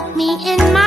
took me in my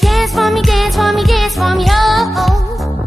Dance for me, dance for me, dance for me, oh, oh.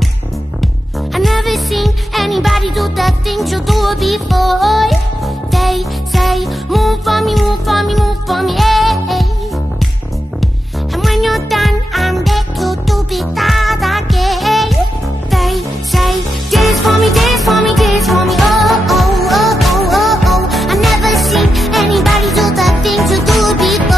I never seen anybody do the things you do before. They say, move for me, move for me, move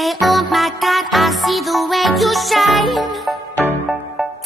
say, oh my God, I see the way you shine.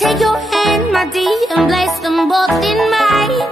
Take your hand, my dear, and place them both in mine.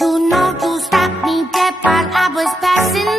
You know you stopped me dead while I was passing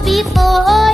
before